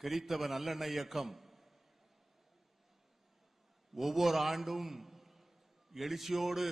கிறித்தவ நல்லெண்ண இயக்கம். ஒவ்வொரு ஆண்டும் எழுச்சியோடு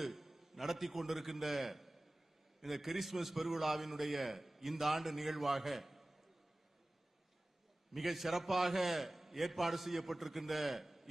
நடத்தி கொண்டிருக்கின்ற இந்த கிறிஸ்துமஸ் பெருவிழாவினுடைய இந்த ஆண்டு நிகழ்வாக மிக சிறப்பாக ஏற்பாடு செய்யப்பட்டிருக்கின்ற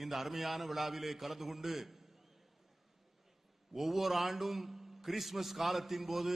இந்த அருமையான விழாவிலே கலந்து கொண்டு ஒவ்வொரு ஆண்டும் கிறிஸ்துமஸ் காலத்தின் போது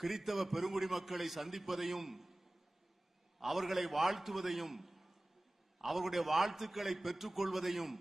கிறித்தவ பெருங்குடி மக்களை சந்திப்பதையும் அவர்களை வாழ்த்துவதையும் அவர்களுடைய வாழ்த்துக்களை பெற்றுக்கொள்வதையும்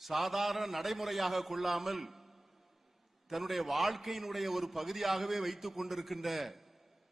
சாதாரண நடைமுறையாக கொள்ளாமல் தன்னுடைய வாழ்க்கையினுடைய ஒரு பகுதியாகவே வைத்துக் கொண்டிருக்கின்ற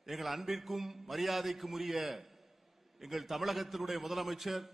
எங்கள் அன்பிற்கும் மரியாதைக்கும் உரிய எங்கள் தமிழகத்தினுடைய முதலமைச்சர்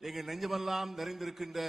எங்கள் நெஞ்சமெல்லாம் நிறைந்திருக்கின்ற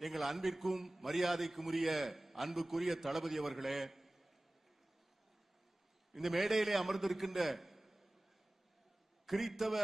எங்கள் அன்பிற்கும் மரியாதைக்கும் உரிய அன்புக்குரிய தளபதி அவர்களே இந்த மேடையிலே அமர்ந்திருக்கின்ற கிறித்தவ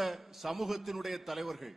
சமூகத்தினுடைய தலைவர்கள்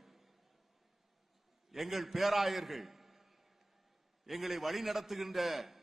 எங்கள் பேராயர்கள் எங்களை வழிநடத்துகின்ற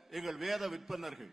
எங்கள் வேத விற்பனர்கள்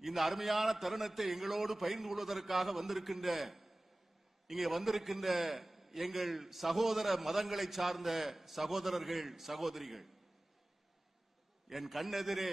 இந்த அருமையான தருணத்தை எங்களோடு பகிர்ந்து கொள்வதற்காக வந்திருக்கின்ற இங்கே வந்திருக்கின்ற எங்கள் சகோதர மதங்களை சார்ந்த சகோதரர்கள் சகோதரிகள் என் கண்ணெதிரே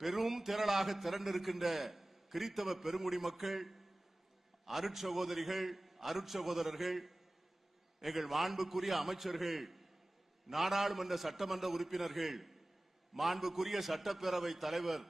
பெரும் திரளாக திரண்டிருக்கின்ற கிறித்தவ பெருங்குடி மக்கள் அருட்சகோதரிகள் அருட்சகோதரர்கள் எங்கள் மாண்புக்குரிய அமைச்சர்கள் நாடாளுமன்ற சட்டமன்ற உறுப்பினர்கள் மாண்புக்குரிய சட்டப்பேரவை தலைவர்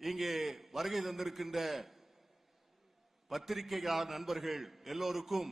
இங்கே வருகை தந்திருக்கின்ற பத்திரிகையாளர் நண்பர்கள் எல்லோருக்கும்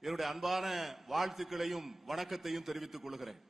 என்னுடைய அன்பான வாழ்த்துக்களையும் வணக்கத்தையும் தெரிவித்துக் கொள்கிறேன்.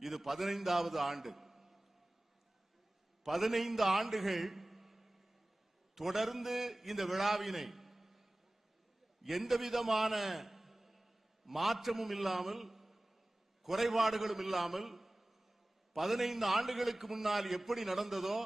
இது பதினைந்தாவது ஆண்டு. பதினைந்து ஆண்டுகள் தொடர்ந்து இந்த விழாவினை எந்தவிதமான மாற்றமும் இல்லாமல் குறைபாடுகளும் இல்லாமல் பதினைந்து ஆண்டுகளுக்கு முன்னால் எப்படி நடந்ததோ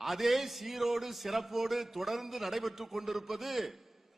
அதே சீரோடு சிறப்போடு தொடர்ந்து நடைபெற்றுக் கொண்டிருப்பது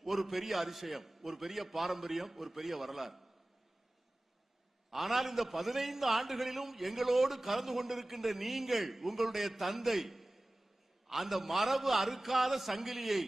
ஒரு பெரிய அதிசயம் ஒரு பெரிய பாரம்பரியம் ஒரு பெரிய வரலாறு. ஆனால் இந்த பதினைந்து ஆண்டுகளிலும் எங்களோடு கலந்து கொண்டிருக்கின்ற நீங்கள் உங்களுடைய தந்தை அந்த மரபு அறுக்காத சங்கிலியை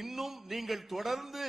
இன்னும் நீங்கள் தொடர்ந்து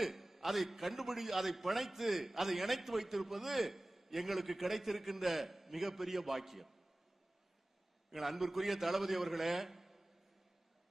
அதை கண்டுபிடி அதை பிணைத்து அதை இணைத்து வைத்திருப்பது எங்களுக்கு கிடைத்திருக்கின்ற மிகப்பெரிய பாக்கியம். எங்கள் அன்பிற்குரிய தளபதி அவர்களே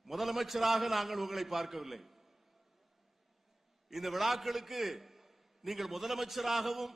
முதலமைச்சராக நாங்கள் உங்களை பார்க்கவில்லை. இந்த விழாக்களுக்கு நீங்கள் முதலமைச்சராகவும்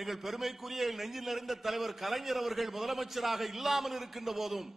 எங்கள் பெருமைக்குரிய நெஞ்சில் நிறைந்த தலைவர் கலைஞர் அவர்கள் முதலமைச்சராக இல்லாமல் இருக்கின்ற போதும்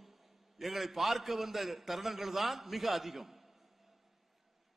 எங்களை பார்க்க வந்த தருணங்கள் தான் மிக அதிகம்.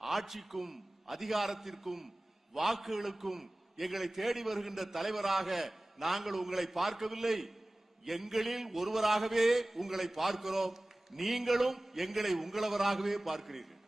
ஆட்சிக்கும் அதிகாரத்திற்கும் வாக்குகளுக்கும் எங்களை தேடி வருகின்ற தலைவராக நாங்கள் உங்களை பார்க்கவில்லை. எங்களில் ஒருவராகவே உங்களை பார்க்கிறோம். நீங்களும் எங்களை உங்களவராகவே பார்க்கிறீர்கள்.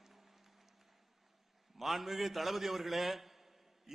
மாண்புமிகு தளபதி அவர்களே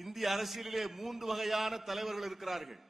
இந்திய அரசியலிலே மூன்று வகையான தலைவர்கள் இருக்கிறார்கள்.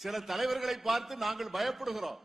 சில தலைவர்களை பார்த்து நாங்கள் பயப்படுகிறோம்.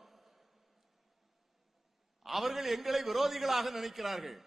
அவர்கள் எங்களை விரோதிகளாக நினைக்கிறார்கள்.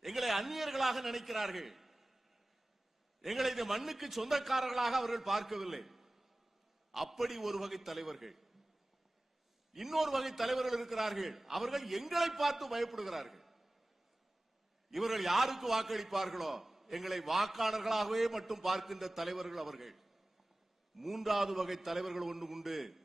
எங்களை அந்நியர்களாக நினைக்கிறார்கள். எங்களை இந்த மண்ணுக்கு சொந்தக்காரர்களாக அவர்கள் பார்க்கவில்லை. அப்படி ஒரு வகை தலைவர்கள். இன்னொரு வகை தலைவர்கள் இருக்கிறார்கள். அவர்கள் எங்களை பார்த்து பயப்படுகிறார்கள். இவர்கள் யாருக்கு வாக்களிப்பார்களோ? எங்களை வாக்காளர்களாகவே மட்டும் பார்க்கின்ற தலைவர்கள் அவர்கள். மூன்றாவது வகை தலைவர்கள் ஒன்று உண்டு.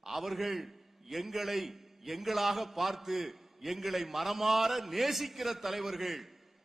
அவர்கள் எங்களை எங்களாக பார்த்து எங்களை மனமாற நேசிக்கிற தலைவர்கள்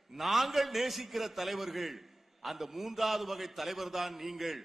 நாங்கள் நேசிக்கிற தலைவர்கள் அந்த மூன்றாவது வகை தலைவர் தான் நீங்கள்.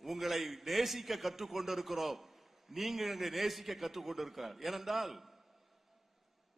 உங்களை நேசிக்க கற்றுக்கொண்டிருக்கிறோம். நீங்கள் எங்களை நேசிக்க கற்றுக்கொண்டிருக்கிறார். ஏனென்றால்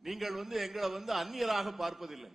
நீங்கள் வந்து எங்களை வந்து அந்நியராக பார்ப்பதில்லை.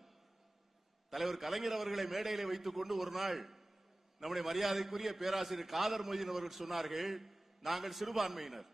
தலைவர் கலைஞர் அவர்களை மேடையில வைத்துக் கொண்டு ஒரு நாள் நம்முடைய மரியாதைக்குரிய பேராசிரியர் காதர் மொய்தீன் அவர்கள் சொன்னார்கள் நாங்கள் சிறுபான்மையினர்.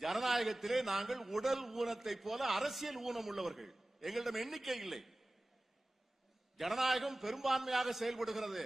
ஜனநாயகத்திலே நாங்கள் உடல் ஊனத்தை போல அரசியல் ஊனம் உள்ளவர்கள். எங்களிடம் எண்ணிக்கை இல்லை. ஜனநாயகம் பெரும்பான்மையாக செயல்படுகிறது.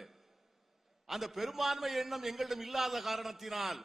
அந்த பெரும்பான்மை எண்ணம் எங்களிடம் இல்லாத காரணத்தினால்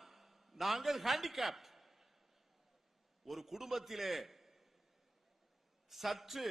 நாங்கள் ஹேண்டிகேப் ஒரு குடும்பத்திலே சற்று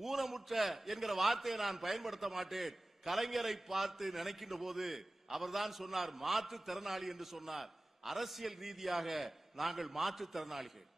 ஊனமுற்ற என்கிற வார்த்தையை நான் பயன்படுத்த மாட்டேன். கலைஞரை பார்த்து நினைக்கின்ற போது அவர்தான் சொன்னார் மாற்றுத்திறனாளி என்று சொன்னார். அரசியல் ரீதியாக நாங்கள் மாற்றுத்திறனாளிகள்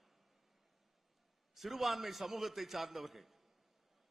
சிறுபான்மை சமூகத்தை சார்ந்தவர்கள்.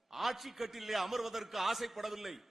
ஆட்சி கட்டிலே அமர்வதற்கு ஆசைப்படவில்லை.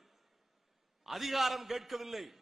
அதிகாரம் கேட்கவில்லை.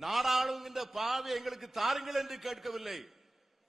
நாடாளுகின்ற பாவை எங்களுக்கு தாருங்கள் என்று கேட்கவில்லை.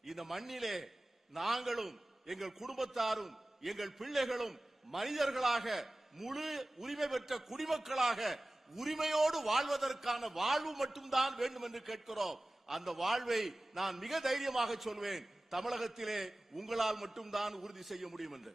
இந்த மண்ணிலே நாங்களும் எங்கள் குடும்பத்தாரும் எங்கள் பிள்ளைகளும் மனிதர்களாக முழு உரிமை பெற்ற குடிமக்களாக உரிமையோடு வாழ்வதற்கான வாழ்வு மட்டும்தான் வேண்டும் என்று கேட்கிறோம். அந்த வாழ்வை நான் மிக தைரியமாக சொல்வேன். தமிழகத்திலே உங்களால் மட்டும்தான் உறுதி செய்ய முடியும் என்று.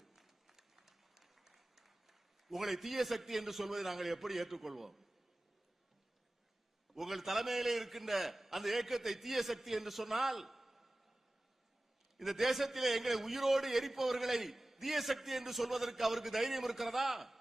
உங்களை தீய சக்தி என்று சொல்வதை நாங்கள் எப்படி ஏற்றுக்கொள்வோம்? உங்கள் தலைமையிலே இருக்கின்ற அந்த இயக்கத்தை தீய சக்தி என்று சொன்னால் இந்த தேசத்திலே எங்களை உயிரோடு எரிப்பவர்களை தீய சக்தி என்று சொல்வதற்கு அவருக்கு தைரியம் இருக்கிறதா?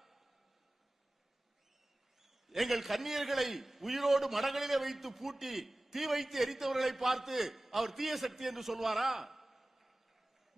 எங்கள் கண்ணீர்களை உயிரோடு மடங்களிலே வைத்து பூட்டி தீ வைத்து எரித்தவர்களை பார்த்து அவர் தீய சக்தி என்று சொல்வாரா?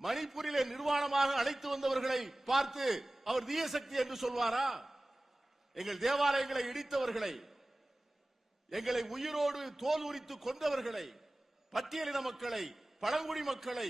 மணிப்பூரிலே நிர்வாணமாக அழைத்து வந்தவர்களை பார்த்து அவர் தீய சக்தி என்று சொல்வாரா? எங்கள் தேவாலயங்களை இடித்தவர்களை எங்களை உயிரோடு தோல் உரித்து கொண்டவர்களை பட்டியலின மக்களை பழங்குடி மக்களை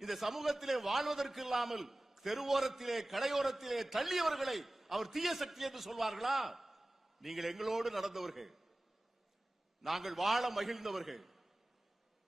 இந்த சமூகத்திலே வாழ்வதற்கு இல்லாமல் தெருவோரத்திலே கடையோரத்திலே தள்ளியவர்களை அவர் தீய சக்தி என்று சொல்வார்களா? நீங்கள் எங்களோடு நடந்தவர்கள். நாங்கள் வாழ மகிழ்ந்தவர்கள்.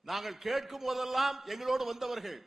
நாங்கள் கேட்கும் போதெல்லாம் எங்களோடு வந்தவர்கள்.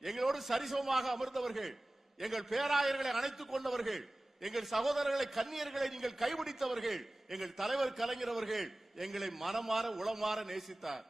எங்களோடு சரிசமமாக அமர்ந்தவர்கள். எங்கள் பேராயர்களை அணைத்துக் கொண்டவர்கள். எங்கள் சகோதரர்களை கன்னியர்களை நீங்கள் கைபிடித்தவர்கள் எங்கள் தலைவர் கலைஞர் அவர்கள் எங்களை மனமாற உளமாற நேசித்தார்.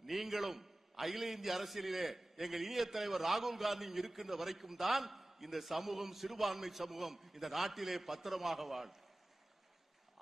நீங்களும் அகில இந்திய அரசியலிலே எங்கள் இனிய தலைவர் ராகுல் காந்தியும் இருக்கின்ற வரைக்கும் தான் இந்த சமூகம் சிறுபான்மை சமூகம் இந்த நாட்டிலே பத்திரமாக வாழ்.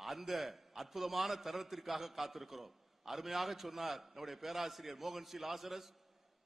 அந்த அற்புதமான தருணத்திற்காக காத்திருக்கிறோம். அருமையாக சொன்னார் நம்முடைய பேராசிரியர் மோகன் சி. லாசரஸ்.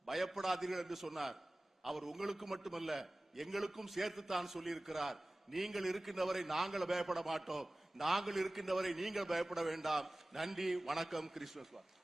பயப்படாதீர்கள் என்று சொன்னார். அவர் உங்களுக்கு மட்டுமல்ல எங்களுக்கும் சேர்த்து தான் சொல்லியிருக்கிறார். நீங்கள் இருக்கின்றவரை நாங்கள் பயப்பட மாட்டோம். நாங்கள் இருக்கின்றவரை நீங்கள் பயப்பட வேண்டாம். நன்றி வணக்கம் கிறிஸ்துமஸ் வாழ்த்து.